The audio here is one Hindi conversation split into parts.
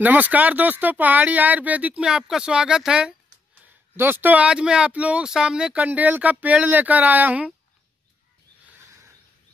नमस्कार दोस्तों, पहाड़ी आयुर्वेदिक में आपका स्वागत है। दोस्तों, आज मैं आप लोगों के सामने कंडेल का पेड़ लेकर आया हूँ।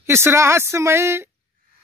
इस रहस्यमयी,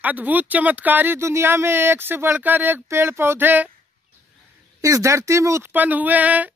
अद्भुत, चमत्कारी दुनिया में एक से बढ़कर एक पेड़ पौधे इस धरती में उत्पन्न हुए हैं,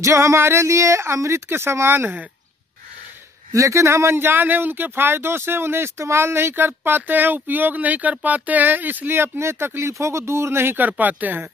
जो हमारे लिए अमृत के समान है। लेकिन हम अनजान हैं, उनके फायदों से उन्हें इस्तेमाल नहीं कर पाते हैं, उपयोग नहीं कर पाते हैं, इसलिए अपने तकलीफों को दूर नहीं कर पाते हैं।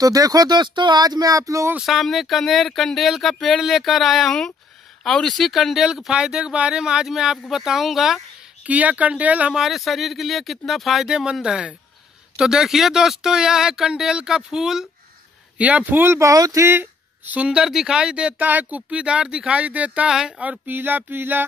तो देखो दोस्तों, आज मैं आप लोगों के सामने कनेर कंडेल का पेड़ लेकर आया हूँ, और इसी कंडेल के फ़ायदे के बारे में आज मैं आपको बताऊँगा कि यह कंडेल हमारे शरीर के लिए कितना फ़ायदेमंद है। तो देखिए दोस्तों, यह है कंडेल का फूल। यह फूल बहुत ही सुंदर दिखाई देता है, कुप्पीदार दिखाई देता है और पीला पीला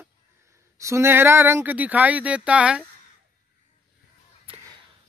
सुनहरा रंग दिखाई देता है।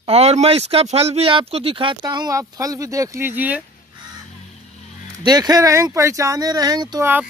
और मैं इसका फल भी आपको दिखाता हूँ, आप फल भी देख लीजिए। देखे रहेंगे, पहचाने रहेंगे तो आप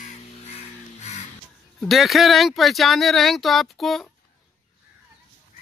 देखे रहेंगे, पहचाने रहेंगे तो आपको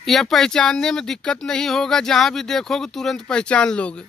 यह पहचानने में दिक्कत नहीं होगा, जहाँ भी देखोगे तुरंत पहचान लोगे।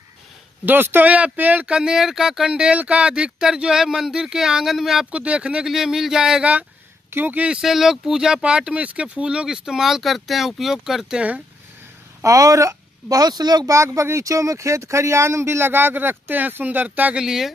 दोस्तों, यह पेड़ कनेर का, कंडेल का अधिकतर जो है मंदिर के आँगन में आपको देखने के लिए मिल जाएगा, क्योंकि इसे लोग पूजा पाठ में इसके फूलों का इस्तेमाल करते हैं, उपयोग करते हैं। और बहुत से लोग बाग बगीचों में खेत खरियान भी लगा कर रखते हैं सुंदरता के लिए।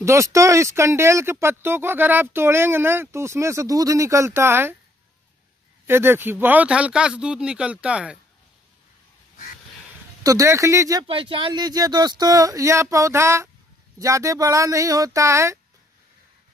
दोस्तों, इस कंडेल के पत्तों को अगर आप तोड़ेंगे ना तो उसमें से दूध निकलता है। ये देखिए, बहुत हल्का सा दूध निकलता है। तो देख लीजिए, पहचान लीजिए दोस्तों, यह पौधा ज़्यादा बड़ा नहीं होता है।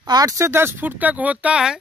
आठ से दस फुट तक होता है।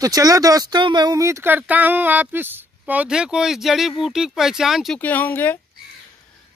तो चलो दोस्तों, मैं उम्मीद करता हूँ आप इस पौधे को, इस जड़ी बूटी को पहचान चुके होंगे।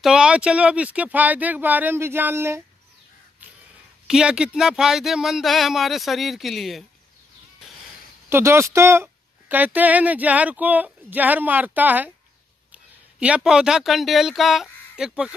तो आओ चलो, अब इसके फ़ायदे के बारे में भी जान लें कि यह कितना फ़ायदेमंद है हमारे शरीर के लिए। तो दोस्तों, कहते हैं ना, जहर को जहर मारता है। यह पौधा कंडेल का एक पक...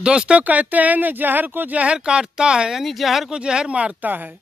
दोस्तों कहते हैं ना, जहर को जहर काटता है, यानी जहर को जहर मारता है।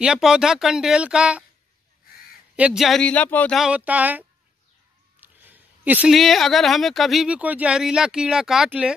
यह पौधा कंडेल का एक जहरीला पौधा होता है। इसलिए अगर हमें कभी भी कोई जहरीला कीड़ा काट ले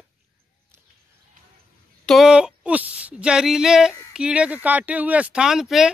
तो उस जहरीले कीड़े के काटे हुए स्थान पे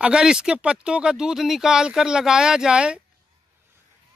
अगर इसके पत्तों का दूध निकाल कर लगाया जाए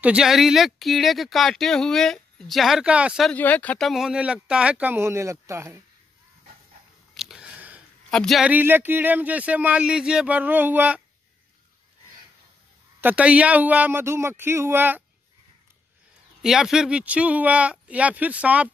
तो जहरीले कीड़े के काटे हुए जहर का असर जो है खत्म होने लगता है, कम होने लगता है। अब जहरीले कीड़े में जैसे मान लीजिए बर्रो हुआ, ततैया हुआ, मधुमक्खी हुआ, या फिर बिच्छू हुआ, या फिर सांप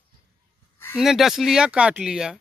ने डस लिया, काट लिया।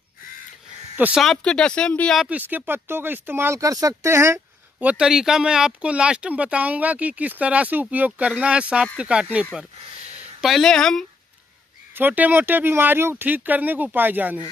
तो सांप के डसे में भी आप इसके पत्तों का इस्तेमाल कर सकते हैं। वो तरीका मैं आपको लास्ट में बताऊँगा कि किस तरह से उपयोग करना है सांप के काटने पर। पहले हम छोटे मोटे बीमारियों को ठीक करने के उपाय जाने।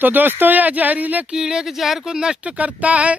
तो दोस्तों, यह जहरीले कीड़े के जहर को नष्ट करता है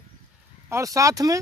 और साथ में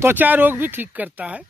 त्वचा रोग भी ठीक करता है।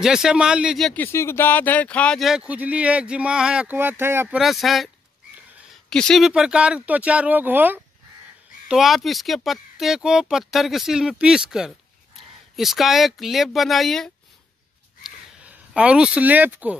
जैसे मान लीजिए किसी को दाद है, खाज है, खुजली है जिमा है, अकवत है, अपरस है, किसी भी प्रकार त्वचा रोग हो तो आप इसके पत्ते को पत्थर के सील में पीस कर इसका एक लेप बनाइए और उस लेप को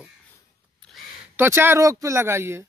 त्वचा रोग पे लगाइए।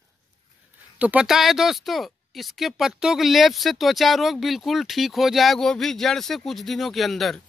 तो पता है दोस्तों, इसके पत्तों के लेप से त्वचा रोग बिल्कुल ठीक हो जाएगा, वो भी जड़ से कुछ दिनों के अंदर।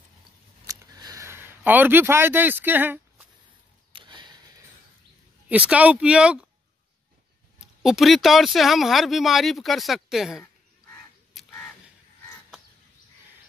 और भी फ़ायदे इसके हैं। इसका उपयोग ऊपरी तौर से हम हर बीमारी पर कर सकते हैं।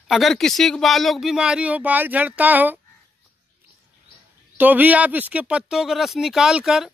अगर किसी के बालों की बीमारी हो, बाल झड़ता हो तो भी आप इसके पत्तों का रस निकाल कर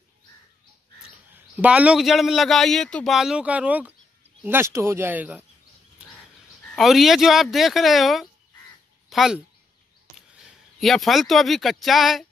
बालों की जड़ में लगाइए तो बालों का रोग नष्ट हो जाएगा। और ये जो आप देख रहे हो, फल, यह फल तो अभी कच्चा है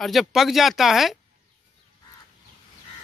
और जब पक जाता है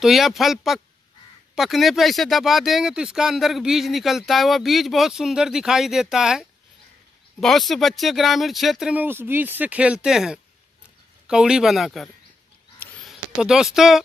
तो यह फल पक, पकने पे ऐसे दबा देंगे तो इसका अंदर बीज निकलता है। वह बीज बहुत सुंदर दिखाई देता है। बहुत से बच्चे ग्रामीण क्षेत्र में उस बीज से खेलते हैं, कौड़ी बनाकर। तो दोस्तों,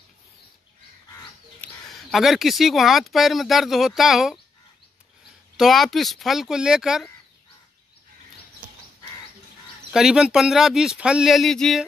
अगर किसी को हाथ पैर में दर्द होता हो तो आप इस फल को लेकर करीबन पंद्रह बीस फल ले लीजिए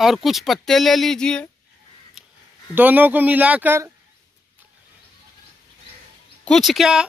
और कुछ पत्ते ले लीजिए। दोनों को मिलाकर कुछ क्या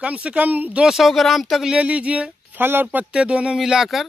कम से कम 200 ग्राम तक ले लीजिए, फल और पत्ते दोनों मिलाकर।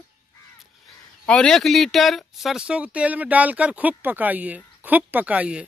और एक लीटर सरसों के तेल में डालकर खूब पकाइए खूब पकाइए।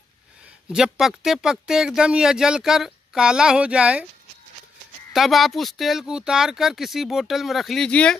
जब पकते पकते एकदम यह जलकर काला हो जाए, तब आप उस तेल को उतार कर किसी बोतल में रख लीजिए।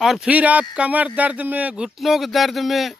और फिर आप कमर दर्द में, घुटनों के दर्द में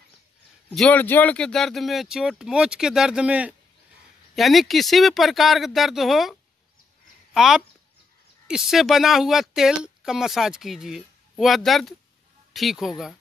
जोड़ जोड़ के दर्द में चोट मोच के दर्द में, यानी किसी भी प्रकार का दर्द हो, आप इससे बना हुआ तेल का मसाज कीजिए, वह दर्द ठीक होगा।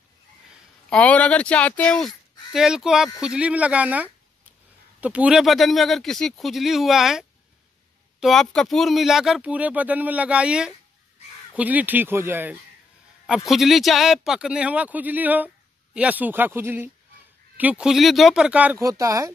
और अगर चाहते हैं उस तेल को आप खुजली में लगाना तो पूरे बदन में अगर किसी खुजली हुआ है तो आप कपूर मिलाकर पूरे बदन में लगाइए, खुजली ठीक हो जाए। अब खुजली चाहे पकने हुआ खुजली हो या सूखा खुजली, क्यों खुजली दो प्रकार का होता है।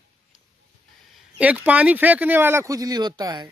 एक पानी फेंकने वाला खुजली होता है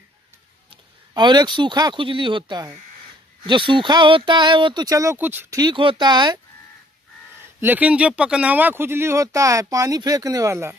और एक सूखा खुजली होता है। जो सूखा होता है, वो तो चलो कुछ ठीक होता है, लेकिन जो पकनवा खुजली होता है, पानी फेंकने वाला,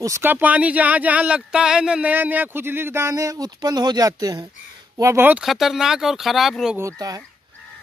उसका पानी जहाँ जहाँ लगता है ना नया नया खुजली के दाने उत्पन्न हो जाते हैं। वह बहुत खतरनाक और ख़राब रोग होता है।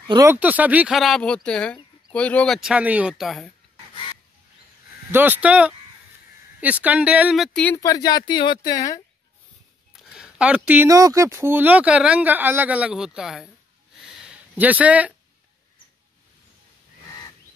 रोग तो सभी खराब होते हैं, कोई रोग अच्छा नहीं होता है। दोस्तों, इस कंडेल में तीन प्रजाति होते हैं। और तीनों के फूलों का रंग अलग अलग होता है। जैसे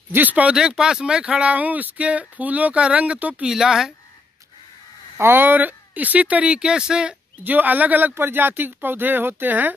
जिस पौधे के पास मैं खड़ा हूँ, इसके फूलों का रंग तो पीला है। और इसी तरीके से जो अलग अलग प्रजाति के पौधे होते हैं,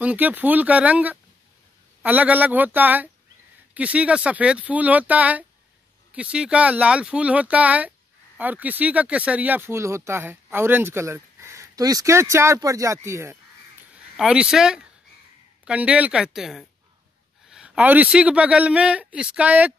उनके फूल का रंग अलग अलग होता है। किसी का सफ़ेद फूल होता है, किसी का लाल फूल होता है, और किसी का केसरिया फूल होता है, ऑरेंज कलर का। तो इसके चार प्रजाति है। और इसे कंडेल कहते हैं। और इसी के बगल में इसका एक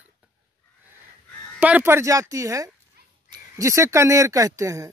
पर प्रजाति है, जिसे कनेर कहते हैं।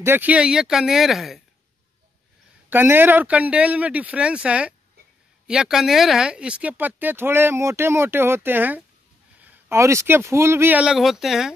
देखिए, ये कनेर है। कनेर और कंडेल में डिफरेंस है। या कनेर है, इसके पत्ते थोड़े मोटे मोटे होते हैं और इसके फूल भी अलग होते हैं।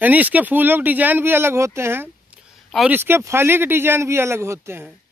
यानी इसके फूलों के डिज़ाइन भी अलग होते हैं। और इसके फली के डिज़ाइन भी अलग होते हैं।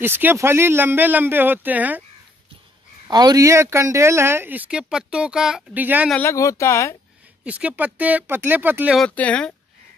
इसके फली लंबे लंबे होते हैं और ये कंडेल है। इसके पत्तों का डिज़ाइन अलग होता है। इसके पत्ते पतले पतले होते हैं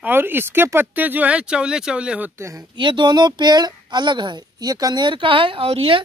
और इसके पत्ते जो है चौले चौले होते हैं। ये दोनों पेड़ अलग है। ये कनेर का है और ये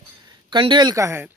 कंडेल का है।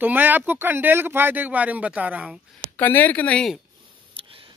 तो मैं आपको कंडेल के फ़ायदे के बारे में बता रहा हूँ। कनेर के नहीं।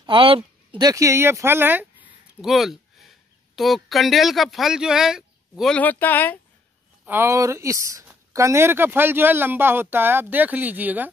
और देखिए, ये फल है गोल। तो कंडेल का फल जो है गोल होता है और इस कनेर का फल जो है लंबा होता है। आप देख लीजिएगा।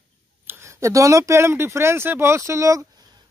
ये दोनों पेड़ में डिफरेंस है। बहुत से लोग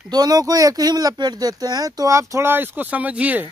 दोनों को एक ही में लपेट देते हैं। तो आप थोड़ा इसको समझिए।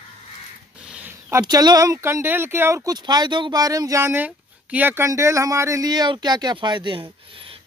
अब चलो हम कंडेल के और कुछ फायदों के बारे में जाने कि यह कंडेल हमारे लिए और क्या क्या फ़ायदे हैं।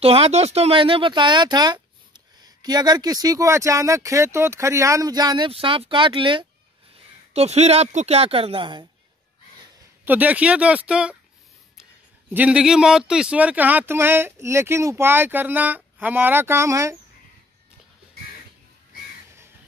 तो हाँ दोस्तों, मैंने बताया था कि अगर किसी को अचानक खेत वोत खरिहान में जाने, सांप काट ले तो फिर आपको क्या करना है? तो देखिए दोस्तों, ज़िंदगी मौत तो ईश्वर के हाथ में है, लेकिन उपाय करना हमारा काम है।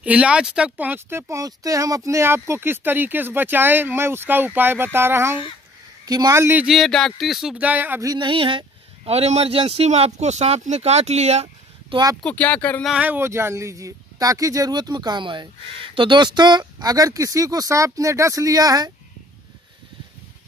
इलाज तक पहुँचते पहुँचते हम अपने आप को किस तरीके से बचाएँ, मैं उसका उपाय बता रहा हूँ कि मान लीजिए डॉक्टरी सुविधाएँ अभी नहीं है और इमरजेंसी में आपको सांप ने काट लिया तो आपको क्या करना है वो जान लीजिए। ताकि ज़रूरत में काम आए। तो दोस्तों, अगर किसी को सांप ने डस लिया है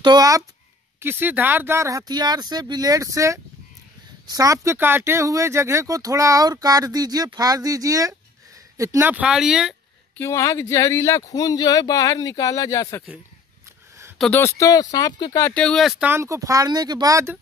तो आप किसी धारदार हथियार से, ब्लेड से सांप के काटे हुए जगह को थोड़ा और काट दीजिए, फाड़ दीजिए। इतना फाड़िए कि वहाँ की जहरीला खून जो है बाहर निकाला जा सके। तो दोस्तों, सांप के काटे हुए स्थान को फाड़ने के बाद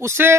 उसे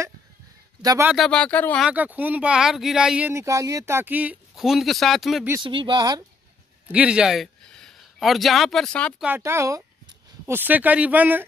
दबा दबा कर वहाँ का खून बाहर गिराइए, निकालिए ताकि खून के साथ में विष भी बाहर गिर जाए। और जहाँ पर सांप काटा हो, उससे करीबन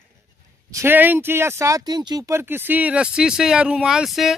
छः इंच या सात इंच ऊपर किसी रस्सी से या रुमाल से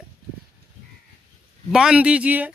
बाँध दीजिए,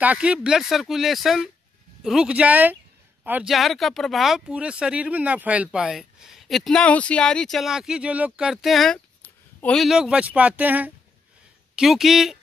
ताकि ब्लड सर्कुलेशन रुक जाए और जहर का प्रभाव पूरे शरीर में न फैल पाए। इतना होशियारी चलाकी जो लोग करते हैं, वही लोग बच पाते हैं, क्योंकि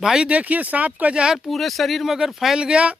भाई देखिए, सांप का जहर पूरे शरीर में अगर फैल गया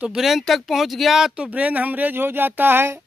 तो ब्रेन तक पहुँच गया तो ब्रेन हमरेज हो जाता है।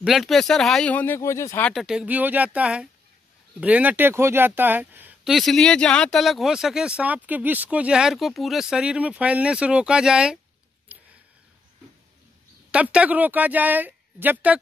ब्लड प्रेशर हाई होने की वजह से हार्ट अटैक भी हो जाता है, ब्रेन अटैक हो जाता है। तो इसलिए जहाँ तलक हो सके, सांप के विष को, जहर को पूरे शरीर में फैलने से रोका जाए। तब तक रोका जाए जब तक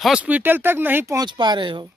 हॉस्पिटल तक नहीं पहुँच पा रहे हो।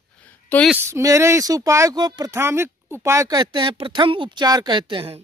तो इस, मेरे इस उपाय को प्राथमिक उपाय कहते हैं, प्रथम उपचार कहते हैं।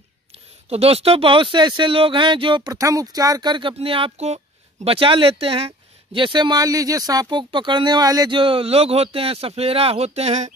तो दोस्तों, बहुत से ऐसे लोग हैं जो प्रथम उपचार करके अपने आप को बचा लेते हैं। जैसे मान लीजिए, सांपों को पकड़ने वाले जो लोग होते हैं, सफेरा होते हैं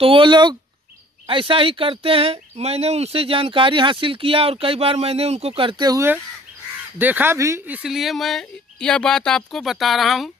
तो वो लोग ऐसा ही करते हैं। मैंने उनसे जानकारी हासिल किया और कई बार मैंने उनको करते हुए देखा भी, इसलिए मैं यह बात आपको बता रहा हूँ।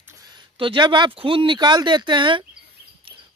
तो जब आप खून निकाल देते हैं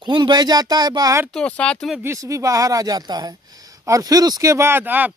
खून बह जाता है बाहर तो साथ में विष भी बाहर आ जाता है। और फिर उसके बाद आप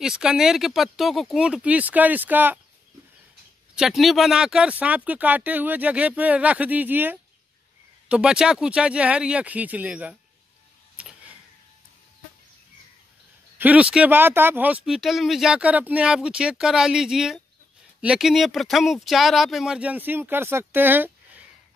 इस कनेर के पत्तों को कूट पीस कर इसका चटनी बनाकर सांप के काटे हुए जगह पे रख दीजिए तो बचा कुचा जहर यह खींच लेगा। फिर उसके बाद आप हॉस्पिटल में जाकर अपने आप को चेक करा लीजिए, लेकिन ये प्रथम उपचार आप इमरजेंसी में कर सकते हैं।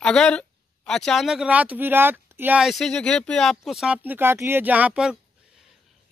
अगर अचानक रात बिरात या ऐसे जगह पे आपको सांप ने काट लिया जहाँ पर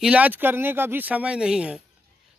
इलाज करने का भी समय नहीं है,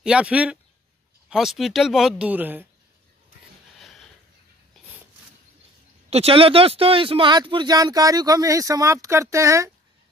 या फिर हॉस्पिटल बहुत दूर है। तो चलो दोस्तों, इस महत्वपूर्ण जानकारी को हम यही समाप्त करते हैं।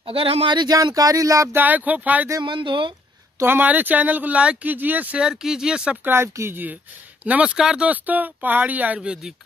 अगर हमारी जानकारी लाभदायक हो, फ़ायदेमंद हो तो हमारे चैनल को लाइक कीजिए, शेयर कीजिए, सब्सक्राइब कीजिए। नमस्कार दोस्तों, पहाड़ी आयुर्वेदिक।